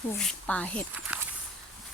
โอ้ป่าเห็ด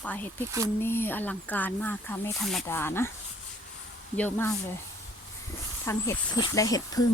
ป่าเห็ดพิกุลนี่อลังการมากค่ะ ไม่ธรรมดานะ เยอะมากเลย ทั้งเห็ดพิษและเห็ดพึ่ง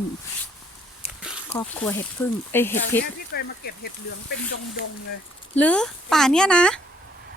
ครอบครัวเห็ดพึ่ง เอ้ยเห็ดพิษแถวนี้ยพี่เคยมาเก็บเห็ดเหลืองเป็นดงๆเลย หรือป่าเนี้ยนะ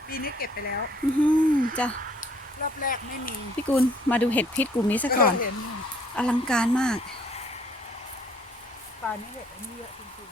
ปีนี้เก็บไปแล้ว อือหือจ้ะ รอบแรกไม่มีพี่กุลมาดูเห็ดพิษกลุ่มนี้ซะก่อน เห็นอลังการมาก ป่านี้เห็ดอันนี้เยอะจริง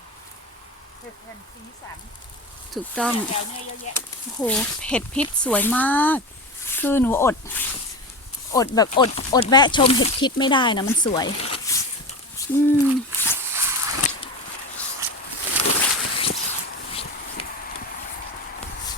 ๆเห็ดแผ่นสีสัน ถูกต้องแถวเนี้ยเยอะแยะโอ้โหเห็ดพิษสวยมาก คือหนูอด อดแบบอด อดแวะชมเห็ดพิษไม่ได้นะมันสวย อืม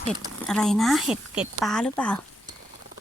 เห็ดอะไรนะ เห็ดเกล็ดปลาหรือเปล่า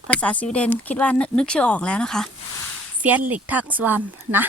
ภาษาสวีเดนคิดว่านึกนึกชื่อออกแล้วนะคะเฟียนลิกทักสวามนะ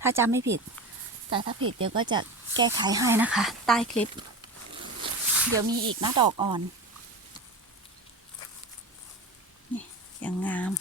ถ้าจำไม่ผิด แต่ถ้าผิดเดี๋ยวก็จะแก้ไขให้นะคะ ใต้คลิป เดี๋ยวมีอีกนะดอกอ่อน นี่อย่างงาม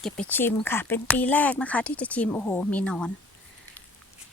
เก็บไปชิมค่ะ เป็นปีแรกนะคะ ที่จะชิม โอ้โห มีนอน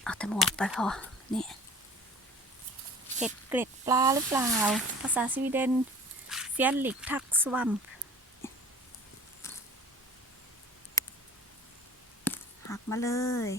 เอาแต่หมวกไปพอ นี่เห็ดเกล็ดปลาหรือเปล่า ภาษาสวีเดนเฟียนลิกทักสวัมหักมาเลย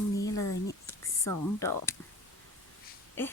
รงนี้เลยนี่สองดอก เอ๊ะ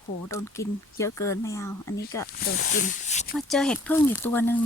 โห โดนกินเยอะเกินไม่เอา อันนี้ก็โดนกิน มาเจอเห็ดพึ่งอยู่ตัวหนึ่ง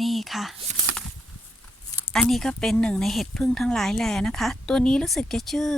นี่ค่ะ อันนี้ก็เป็นหนึ่งในเห็ดพึ่งทั้งหลายแหล่นะคะ ตัวนี้รู้สึกจะชื่อ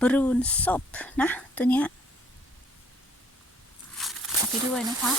บรูนซบนะ ตัวเนี้ยเอาไปด้วยนะคะ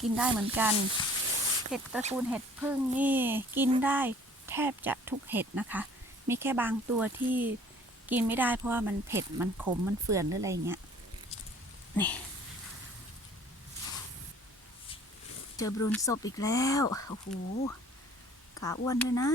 กินได้เหมือนกัน เห็ดตระกูลเห็ดพึ่งนี่ กินได้ แทบจะทุกเห็ดนะคะ มีแค่บางตัวที่กินไม่ได้เพราะว่ามันเผ็ดมันขมมันเฟื่อนหรืออะไรเงี้ยนี่เจอบรูนศพอีกแล้วโอ้โหขาอ้วนด้วยนะ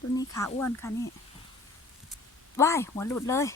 ตัวนี้ขาอ้วนค่ะนี่ว่ายหัวหลุดเลย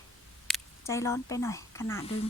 ใจร้อนไปหน่อยขนาดดึง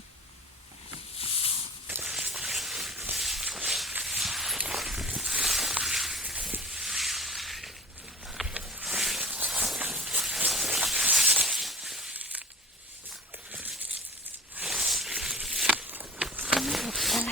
อะไรวะ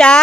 จ๋า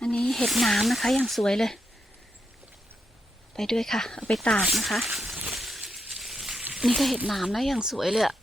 อันนี้เห็ดน้ำนะคะอย่างสวยเลย ไปด้วยค่ะ เอาไปตากนะคะ นี่ก็เห็ดน้ำนะอย่างสวยเลยอะ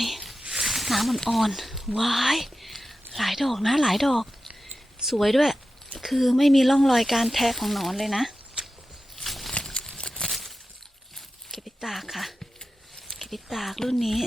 นี่น้ำอ่อนๆว้ายหลายดอกนะ หลายดอก สวยด้วย คือไม่มีร่องรอยการแทะของหนอนเลยนะ เก็บไปตากค่ะ เก็บไปตากรุ่นนี้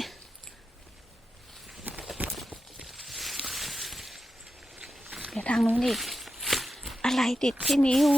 เดี๋ยวทางนู้นอีก อะไรติดที่นิ้ว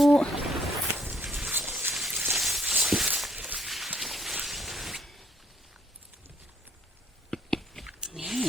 นี่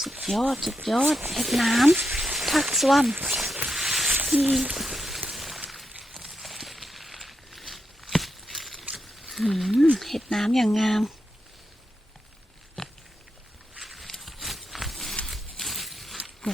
สุดยอดสุดยอดเห็ดน้ำทักสวมนี่หืม เห็ดน้ำอย่างงาม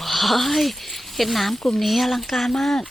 ว้ายเห็ดน้ำกลุ่มนี้อลังการมาก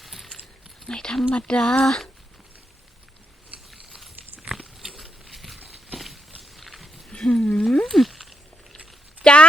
ไม่ธรรมดาหืมจ้า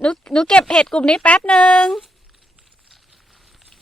หนูหนูเก็บเห็ดกลุ่มนี้แป๊บหนึ่ง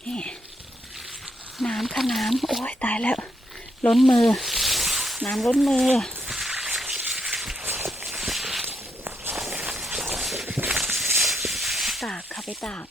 นี่น้ำค่ะน้ำโอ้ยตายแล้ว ล้นมือ น้ำล้นมือตากค่ะไปตาก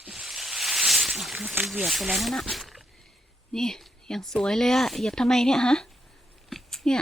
มันไปเหยียบไปแล้วนั่นน่ะ นี่อย่างสวยเลยอะเหยียบทำไมเนี่ยฮะ เนี่ย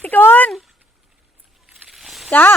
พี่กุลจ้า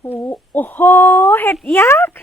โอ้โอ้โหเห็ดยักษ์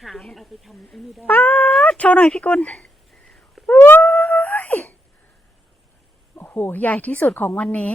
ขามันเอาไปทำไอ้นี่ได้ป้าดโชว์หน่อยพี่กุลว้ายโอ้โหใหญ่ที่สุดของวันนี้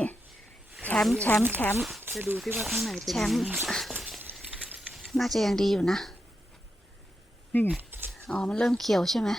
แชมป์แชมป์แชมป์จะดูที่ว่าข้างในเป็นแชมป์น่าจะยังดีอยู่นะ นี่ไง อ๋อ มันเริ่มเขียวใช่ไหม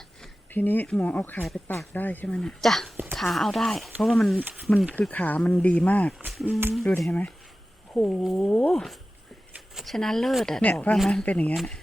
เพทีนี้หมอเอาขาไปตากได้ใช่ไหมเนี่ยจ้ะขาเอาได้ เพราะว่ามันมันคือขามันดีมากอืมดูดิเห็นไหมโห ชนะเลิศอะเนี่ยดอกว่าไหมเนี่ยมันเป็นอย่างเงี้ยเนี่ย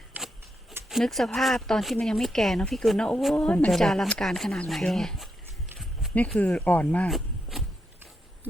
นึกสภาพตอนที่มันยังไม่แก่เนาะพี่กุลเนาะโอ้ยมันมันจะจะแบบอลังการขนาดไหนเยอะเนี่ยนี่คืออ่อนมาก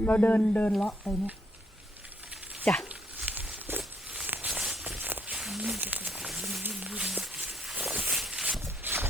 เราเดินเดินเลาะไปเนี่ย จ้ะ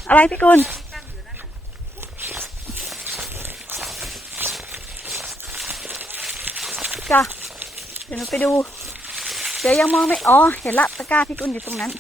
อะไรพี่กุลจ้ะเดี๋ยวหนูไปดู เดี๋ยวยังมองไม่ อ๋อ เห็นละตะกร้าพี่กุลอยู่ตรงนั้น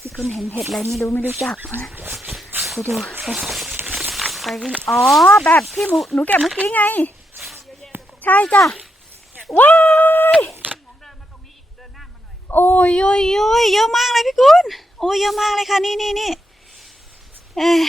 พี่กุลเห็นเห็ดอะไรไม่รู้ไม่รู้จักไปดูไปไปวิ่งอ๋อ แบบที่หมูหนูเก็บเมื่อกี้ไง ใช่จ้ะ ว้ายโอ้ยโอ้ยโอ้ยเยอะมากเลยพี่กุลโอ้ยเยอะมากเลยค่ะ นี่นี่นี่เออ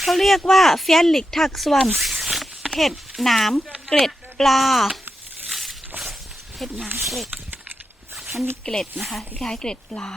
เขาเรียกว่าเฟียนลิกทักสวัมเห็ดหนามเกล็ดปลา เห็ดหนาเกล็ด มันมีเกล็ดนะคะคล้ายเกล็ดปลา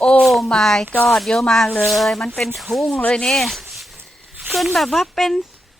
โอ้ my god เยอะมากเลย มันเป็นทุ่งเลยนี่ขึ้นแบบว่าเป็น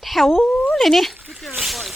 แถวเลยนี่เจอบ่อย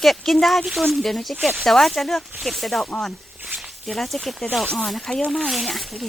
เก็บกินได้พี่กุลเดี๋ยวหนูจะเก็บแต่ว่าจะเลือกเก็บแต่ดอกอ่อน เดี๋ยวเราจะเก็บแต่ดอกอ่อนนะคะ เยอะมากเลยเนี่ยดูดิ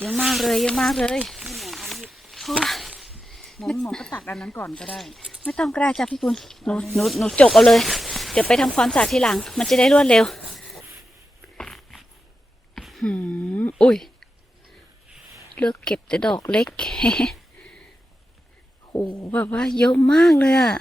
เยอะมากเลยเยอะมากเลยโอ้ย หมอหมอก็ตักอันนั้นก่อนก็ได้ ไม่ต้องกล้าจ้ะพี่กุลหนูหนูหนูจกเอาเลย เดี๋ยวไปทำความสะอาดทีหลัง มันจะได้รวดเร็วหืมอุ้ย เลือกเก็บแต่ดอกเล็กโหแบบว่าเยอะมากเลยอะ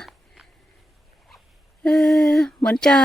เออ เหมือนจะ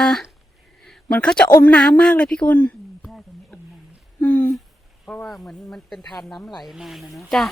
เหมือนเขาจะอมน้ำมากเลยพี่กุลอืมใช่ตรงนี้อมน้อืมำเพราะว่าเหมือนมันเป็นทานน้ำไหลมานะเนาะจ้ะ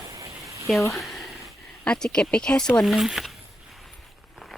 เดี๋ยว อาจจะเก็บไปแค่ส่วนหนึ่ง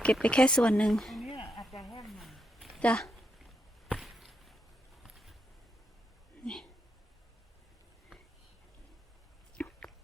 เก็บไปแค่ส่วนหนึ่งตรงนี้อาจจะแห้งหน่อยจ้ะ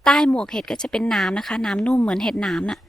ใต้หมวกเห็ดก็จะเป็นน้ำนะคะ น้ำนุ่มเหมือนเห็ดหน้ำน่ะ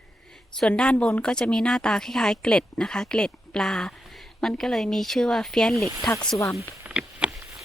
ส่วนด้านบนก็จะมีหน้าตาคล้ายๆ เกล็ดนะคะ เกล็ดปลา มันก็เลยมีชื่อว่าเฟียนลิกทักสวัม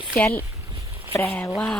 เฟียนแปลว่า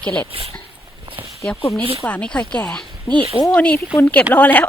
เกล็ด เดี๋ยวกลุ่มนี้ดีกว่าไม่ค่อยแก่ นี่โอ้นี่พี่กุลเก็บรอแล้ว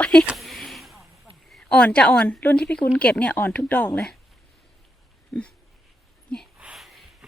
อ่อนจะอ่อนรุ่นที่พี่กุลเก็บเนี่ยอ่อนทุกดอกเลย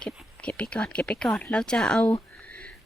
เก็บเก็บไปก่อน เก็บไปก่อน เราจะเอา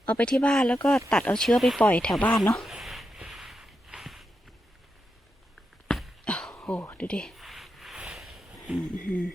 เอาไปที่บ้านแล้วก็ตัดเอาเชื้อไปปล่อยแถวบ้านเนาะโอ้โหดูดิอืมอืม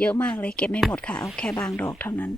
เยอะมากเลยเก็บไม่หมดค่ะ เอาแค่บางดอกเท่านั้น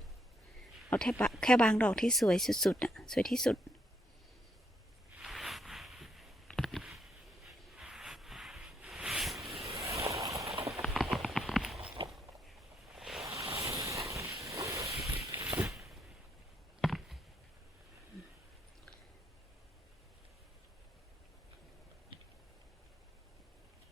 เอาแค่บะแค่บางดอกที่สวยสุดๆน่ะ สวยที่สุด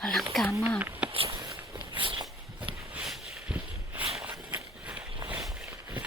อลังการมาก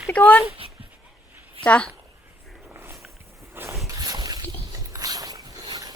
พี่กุลจ้ะ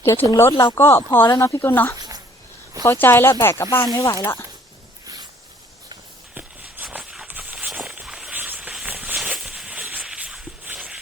เดี๋ยวถึงรถเราก็พอแล้วเนาะพี่กุลเนาะพอใจแล้วแบกกลับบ้านไม่ไหวละ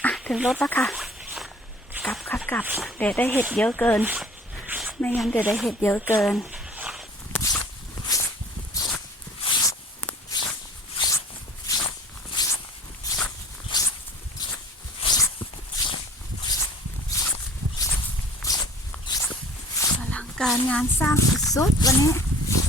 อะถึงรถแล้วค่ะ กลับค่ะกลับเดี๋ยวได้เห็ดเยอะเกิน ไม่งั้นเดี๋ยวได้เห็ดเยอะเกิน อลังการงานสร้างสุดๆวันนี้